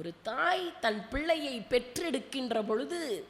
ஒரு தாய் தன் பிள்ளையை பெற்றெடுக்கின்ற பொழுது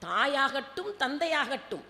தாயாகட்டும் தந்தையாகட்டும்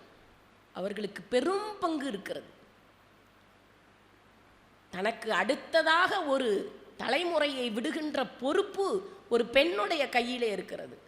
அவர்களுக்கு பெரும் பங்கு இருக்கிறது. தனக்கு அடுத்ததாக ஒரு தலைமுறையை விடுகின்ற பொறுப்பு ஒரு பெண்ணுடைய கையிலே இருக்கிறது.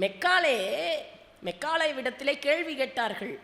மெக்காலே மெக்காலை விடத்திலே கேள்வி கேட்டார்கள்.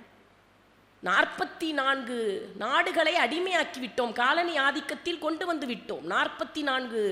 நாற்பத்தி நான்கு நாடுகளை அடிமையாக்கி விட்டோம் காலனி ஆதிக்கத்தில் கொண்டு வந்து விட்டோம். நாற்பத்தி நான்கு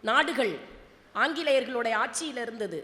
நாடுகள் ஆங்கிலேயர்களுடைய ஆட்சியில் இருந்தது.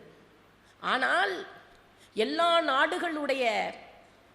ஆனால் எல்லா நாடுகளுடைய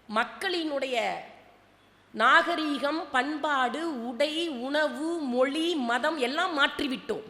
மக்களினுடைய நாகரீகம் பண்பாடு உடை உணவு மொழி மதம் எல்லாம் மாற்றிவிட்டோம்.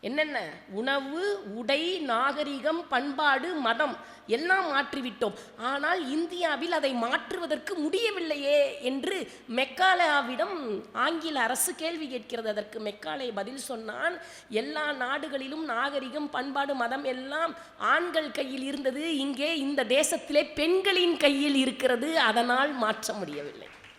என்னென்ன? உணவு உடை நாகரிகம் பண்பாடு மதம் எல்லாம் மாற்றிவிட்டோம். ஆனால் இந்தியாவில் அதை மாற்றுவதற்கு முடியவில்லையே என்று மெக்காலாவிடம் ஆங்கில அரசு கேள்வி கேட்கிறது. அதற்கு மெக்காலே பதில் சொன்னான் எல்லா நாடுகளிலும் நாகரிகம் பண்பாடு மதம் எல்லாம் ஆண்கள் கையில் இருந்தது. இங்கே இந்த தேசத்திலே பெண்களின் கையில் இருக்கிறது. அதனால் மாற்ற முடியவில்லை.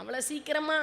அவ்வளோ சீக்கிரமா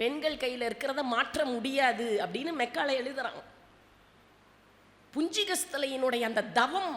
பெண்கள் கையில் இருக்கிறத மாற்ற முடியாது அப்படின்னு மெக்காலை எழுதுறாங்க. புஞ்சிகஸ்தலையினுடைய அந்த தவம்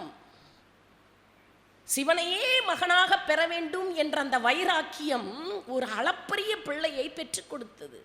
சிவனையே மகனாக பெற வேண்டும் என்ற அந்த வைராக்கியம் ஒரு அளப்பரிய பிள்ளையை பெற்றுக் கொடுத்தது.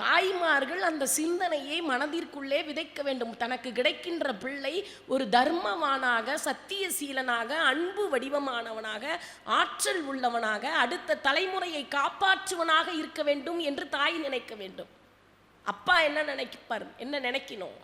தாய்மார்கள் அந்த சிந்தனையை மனதிற்குள்ளே விதைக்க வேண்டும். தனக்கு கிடைக்கின்ற பிள்ளை ஒரு தர்மவானாக சத்தியசீலனாக அன்பு வடிவமானவனாக ஆற்றல் உள்ளவனாக அடுத்த தலைமுறையை காப்பாற்றுவனாக இருக்க வேண்டும் என்று தாய் நினைக்க வேண்டும். அப்பா என்ன நினைப்பார் என்ன நினைக்கணும்?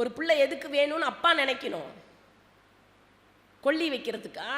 ஒரு பிள்ளை எதுக்கு வேணும்னு அப்பா நினைக்கணும்? கொல்லி வைக்கிறதுக்கா?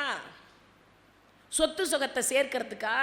சொத்து சுகத்தை சேர்க்கறதுக்கா?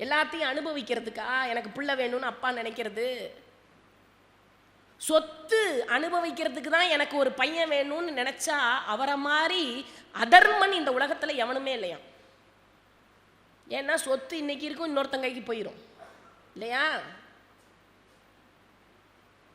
எல்லாத்தையும் அனுபவிக்கிறதுக்கா? எனக்கு பிள்ளை வேணும்னு அப்பா நினைக்கிறது. சொத்து அனுபவிக்கிறதுக்கு தான் எனக்கு ஒரு பையன் வேணும்னு நினைச்சா அவரை மாதிரி அதர்மன் இந்த உலகத்தில் எவனுமே இல்லையா ஏன்னா சொத்து இன்னைக்கு இருக்கும் இன்னொருத்தங்க கைக்கு போயிடும் இல்லையா?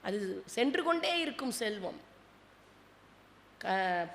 அது சென்று கொண்டே இருக்கும் செல்வம்.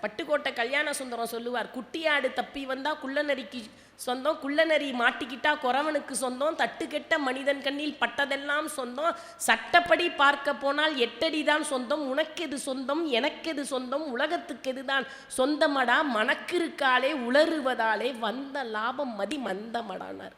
பட்டுக்கோட்டை கல்யாண சுந்தரம் சொல்லுவார் குட்டியாடு தப்பி வந்தா குள்ளநரிக்கு சொந்தம் குள்ளநரி மாட்டிக்கிட்டா குறவனுக்கு சொந்தம் தட்டுக்கெட்ட மனிதன் கண்ணில் பட்டதெல்லாம் சொந்தம் சட்டப்படி பார்க்க போனால் எட்டடி தான் சொந்தம் உனக்கெது சொந்தம் எனக்கெது சொந்தம் உலகத்துக்கு எதுதான் சொந்தமடா மணக்கிருக்காலே உளறுவதாலே வந்த லாபம் மதி மந்தமடானார்.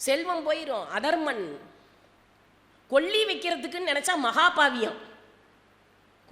செல்வம் போயிடும் அதர்மன். கொல்லி வைக்கிறதுக்குன்னு நினச்சா மகாபாவியம்.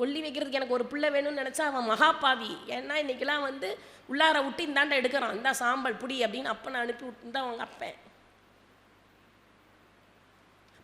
கொல்லி வைக்கிறதுக்கு எனக்கு ஒரு பிள்ளை வேணும்னு நினச்சா அவன் மகாபாவி. ஏன்னா இன்றைக்கெலாம் வந்து உள்ளார விட்டு இந்தாண்ட எடுக்கிறான். இந்தா சாம்பல் புடி அப்படின்னு அப்பனை அனுப்பி விட்டு அவங்க அப்பேன்.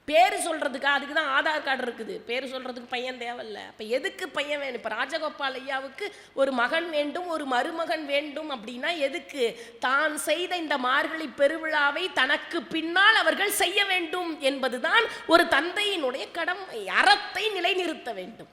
பேர் சொல்கிறதுக்கு அதுக்கு தான் ஆதார் கார்டு இருக்குது. பேர் சொல்கிறதுக்கு பையன் தேவையில்ல. அப்போ எதுக்கு பையன் வேணும்? இப்போ ராஜகோபால் ஐயாவுக்கு ஒரு மகன் வேண்டும் ஒரு மருமகன் வேண்டும் அப்படின்னா எதுக்கு? தான் செய்த இந்த மார்கழி பெருவிழாவை தனக்கு பின்னால் அவர்கள் செய்ய வேண்டும் என்பதுதான் ஒரு தந்தையினுடைய கடமை அறத்தை நிலைநிறுத்த வேண்டும்.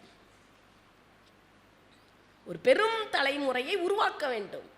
ஒரு பெரும் தலைமுறையை உருவாக்க வேண்டும்.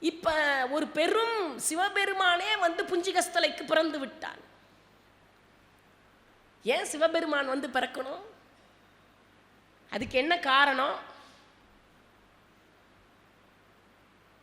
இப்ப ஒரு பெரும் சிவபெருமானே வந்து புஞ்சிகஸ்தலைக்கு பிறந்து விட்டான். ஏன் சிவபெருமான் வந்து பிறக்கணும்? அதுக்கு என்ன காரணம்?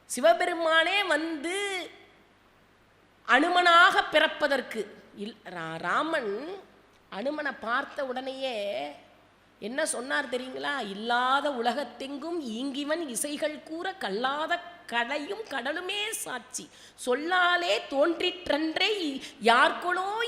சிவபெருமானே வந்து அனுமனாக பிறப்பதற்கு இல் ரா- ராமன் அனுமனை பார்த்த உடனேயே என்ன சொன்னார் தெரியுங்களா? இல்லாத உலகத்தெங்கும் ஈங்கிவன் இசைகள் கூற கல்லாத கடையும் கடலுமே சாட்சி. சொல்லாலே தோன்றிற்றன்றே இ-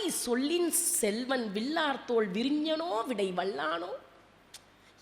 இச்சொல்லின் செல்வன் வில்லார்த்தோள் விரிஞ்சனோ விடை வல்லானோ?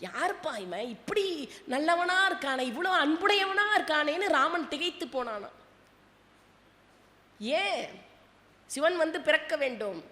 யாருப்பா இவன்? இப்படி நல்லவனா இருக்கானே இவ்வளோ அன்புடையவனா இருக்கானேன்னு ராமன் திகைத்து போனானா? ஏன்? சிவன் வந்து பிறக்க வேண்டும்.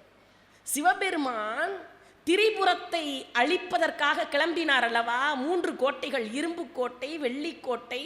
சிவபெருமான் திரிபுரத்தை அழிப்பதற்காக கிளம்பினார் அல்லவா மூன்று கோட்டைகள் இரும்பு கோட்டை வெள்ளிக்கோட்டை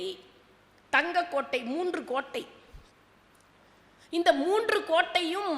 தங்கக்கோட்டை மூன்று கோட்டை. இந்த மூன்று கோட்டையும்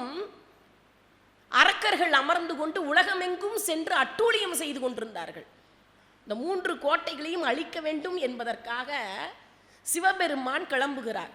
அரக்கர்கள் அமர்ந்து கொண்டு உலகமெங்கும் சென்று அட்டூழியம் செய்து கொண்டிருந்தார்கள். இந்த மூன்று கோட்டைகளையும் அழிக்க வேண்டும் என்பதற்காக சிவபெருமான் கிளம்புகிறார்.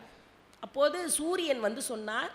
அப்போது சூரியன் வந்து சொன்னார்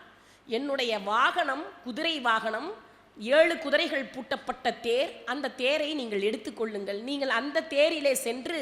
என்னுடைய வாகனம் குதிரை வாகனம் ஏழு குதிரைகள் பூட்டப்பட்ட தேர் அந்த தேரை நீங்கள் எடுத்துக்கொள்ளுங்கள் நீங்கள் அந்த தேரிலே சென்று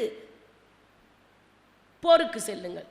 போருக்கு செல்லுங்கள்.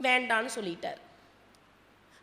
வேண்டான்னு சொல்லிட்டார்.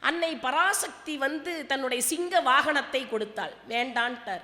அன்னை பராசக்தி வந்து தன்னுடைய சிங்க வாகனத்தை கொடுத்தாள். வேண்டான்ட்டார்.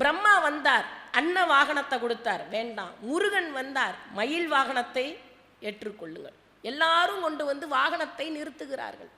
பிரம்மா வந்தார் அன்ன வாகனத்தை கொடுத்தார். வேண்டாம். முருகன் வந்தார் மயில் வாகனத்தை ஏற்றுக்கொள்ளுங்கள். எல்லாரும் கொண்டு வந்து வாகனத்தை நிறுத்துகிறார்கள்.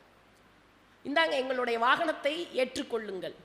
இந்தாங்க எங்களுடைய வாகனத்தை ஏற்றுக்கொள்ளுங்கள்.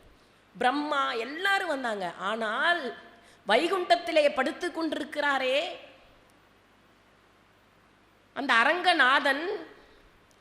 பிரம்மா எல்லாரும் வந்தாங்க. ஆனால் வைகுண்டத்திலே படுத்து கொண்டிருக்கிறாரே. அந்த அரங்கநாதன்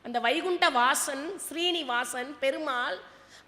அந்த வைகுண்ட வாசன் ஸ்ரீனிவாசன் பெருமாள்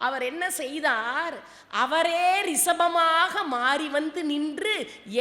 அவர் என்ன செய்தார்? அவரே ரிஷபமாக மாறி வந்து நின்று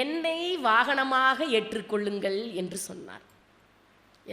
என்னை வாகனமாக ஏற்றுக்கொள்ளுங்கள் என்று சொன்னார்.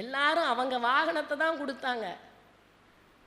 எல்லாரும் அவங்க வாகனத்தை தான் கொடுத்தாங்க.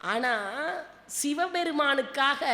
ஆனால் சிவபெருமானுக்காக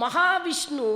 மகாவிஷ்ணு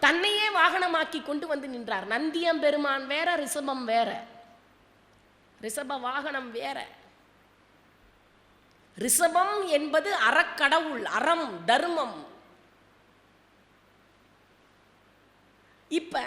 தன்னையே வாகனமாக்கி கொண்டு வந்து நின்றார். நந்தியம் பெருமான் வேற ரிஷபம் வேற. ரிஷப வாகனம் வேற. ரிஷபம் என்பது அறக்கடவுள் அறம் தர்மம். இப்ப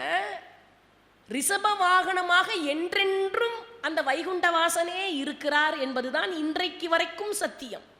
ரிஷப வாகனமாக என்றென்றும் அந்த வைகுண்ட வாசனே இருக்கிறார் என்பதுதான் இன்றைக்கு வரைக்கும் சத்தியம்.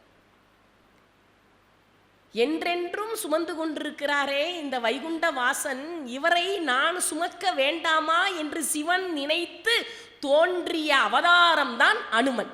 என்றென்றும் சுமந்து கொண்டிருக்கிறாரே இந்த வைகுண்ட வாசன் இவரை நான் சுமக்க வேண்டாமா என்று சிவன் நினைத்து தோன்றிய அவதாரம்தான் அனுமன்.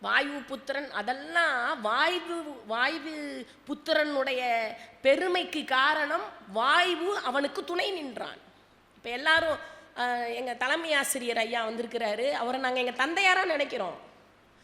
வாயு புத்திரன் அதெல்லாம் வாய்வு வாய்வு புத்திரனுடைய பெருமைக்கு காரணம் வாய்வு அவனுக்கு துணை நின்றான். இப்போ எல்லாரும் எங்கள் தலைமை ஆசிரியர் ஐயா வந்திருக்கிறாரு. அவரை நாங்கள் எங்கள் தந்தையாராக நினைக்கிறோம்.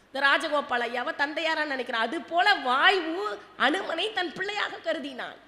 இந்த ராஜகோபால் ஐயாவை தந்தையாராக நினைக்கிறோம். அது போல வாய்வு அனுமனை தன் பிள்ளையாக கருதினான்.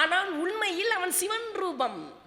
ஆனால் உண்மையில் அவன் சிவன் ரூபம்.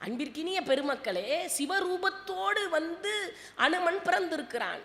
அன்பிற்கினிய பெருமக்களே சிவரூபத்தோடு வந்து அனுமன் பிறந்திருக்கிறான்.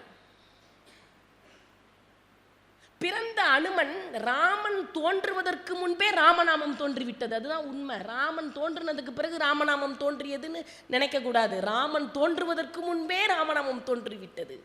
பிறந்த அனுமன் ராமன் தோன்றுவதற்கு முன்பே ராமநாமம் தோன்றிவிட்டது. அதுதான் உண்மை. ராமன் தோன்றினதுக்கு பிறகு ராமநாமம் தோன்றியதுன்னு நினைக்கக்கூடாது ராமன் தோன்றுவதற்கு முன்பே ராமநாமம் தோன்றிவிட்டது.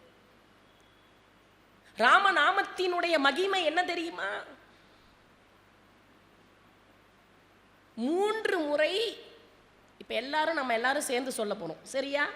ராமநாமத்தினுடைய மகிமை என்ன தெரியுமா? மூன்று முறை இப்ப எல்லாரும் நம்ம எல்லாரும் சேர்ந்து சொல்ல போறோம். சரியா?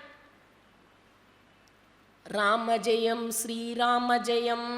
ராம ஜெயம் ஸ்ரீராம ஜெயம்.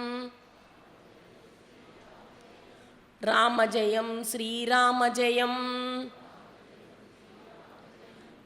ராம ஜெயம் ஸ்ரீராம ஜெயம்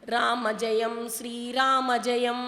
ராம ஜெயம் ஸ்ரீராம ஜெயம்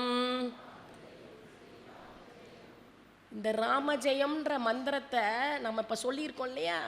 இந்த ராம ஜெயம்ன்ற மந்திரத்தை நம்ம இப்போ சொல்லியிருக்கோம் இல்லையா?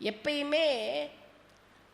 எப்பயுமே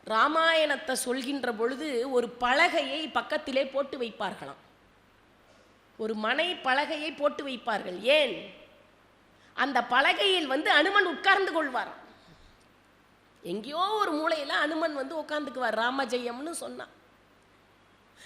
ராமாயணத்தை சொல்கின்ற பொழுது ஒரு பலகையை பக்கத்திலே போட்டு வைப்பார்களாம். ஒரு மனை பலகையை போட்டு வைப்பார்கள். ஏன்? அந்த பலகையில் வந்து அனுமன் உட்கார்ந்து கொள்வார் எங்கேயோ ஒரு மூலையில் அனுமன் வந்து உட்காந்துக்குவார் ராமஜெயம்னு சொன்னான்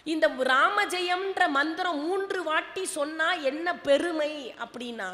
இந்த ராமஜெயம்ன்ற மந்திரம் மூன்று வாட்டி சொன்னா என்ன பெருமை அப்படின்னா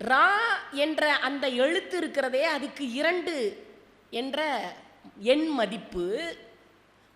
ரா என்ற அந்த எழுத்து இருக்கிறதே அதுக்கு இரண்டு என்ற எண் மதிப்பு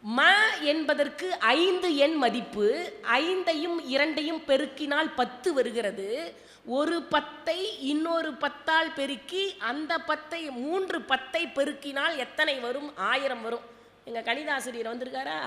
ம என்பதற்கு ஐந்து எண் மதிப்பு ஐந்தையும் இரண்டையும் பெருக்கினால் பத்து வருகிறது. ஒரு பத்தை இன்னொரு பத்தால் பெருக்கி அந்த பத்தை மூன்று பத்தை பெருக்கினால் எத்தனை வரும்? ஆயிரம் வரும். எங்கள் கணிதாசிரியர் வந்திருக்காரா?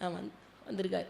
ஆமாம் வந்திருக்கார்.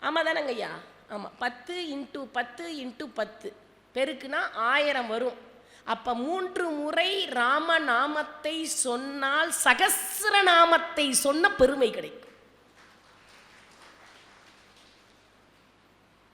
ஆமாம் தானங்கய்யா ஆமாம் பத்து இன்ட்டு பத்து இன்ட்டு பத்து. பெருக்குனா ஆயிரம் வரும். அப்ப மூன்று முறை ராமநாமத்தை சொன்னால் சகசிர நாமத்தை சொன்ன பெருமை கிடைக்கும்.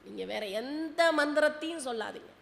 நீங்க வேற எந்த மந்திரத்தையும் சொல்லாதீங்க.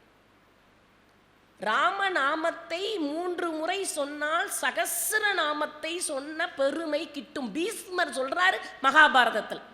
ராமநாமத்தை மூன்று முறை சொன்னால் சகசிர நாமத்தை சொன்ன பெருமை கிட்டும். பீஸ்மர் சொல்றாரு மகாபாரதத்தில்.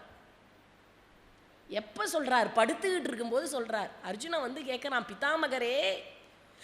எப்போ சொல்றார்? படுத்துக்கிட்டு இருக்கும்போது சொல்றார். அர்ஜுனா வந்து கேட்குறான் பிதாமகரே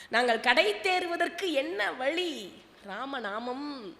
நாங்கள் கடை தேறுவதற்கு என்ன வழி? ராமநாமம்.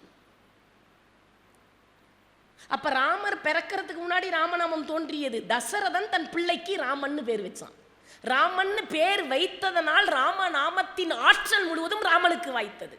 அப்ப ராமர் பிறக்கிறதுக்கு முன்னாடி ராமநாமம் தோன்றியது. தசரதன் தன் பிள்ளைக்கு ராமன்னு பேர் வச்சான். ராமன்னு பேர் வைத்ததனால் ராமநாமத்தின் ஆற்றல் முழுவதும் ராமனுக்கு வாய்த்தது.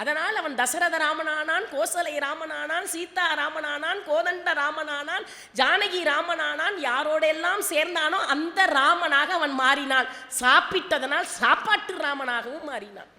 அதனால் அவன் தசரத ராமனானான் கோசலை ராமனானான் சீதா ராமனானான் கோதண்ட ராமனானான் ஜானகி ராமனானான் யாரோடெல்லாம் சேர்ந்தானோ அந்த ராமனாக அவன் மாறினான். சாப்பிட்டதனால் சாப்பாட்டு ராமனாகவும் மாறினான்.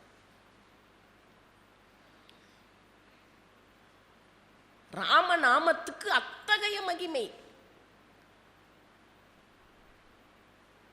ராமநாமத்துக்கு அத்தகைய மகிமை.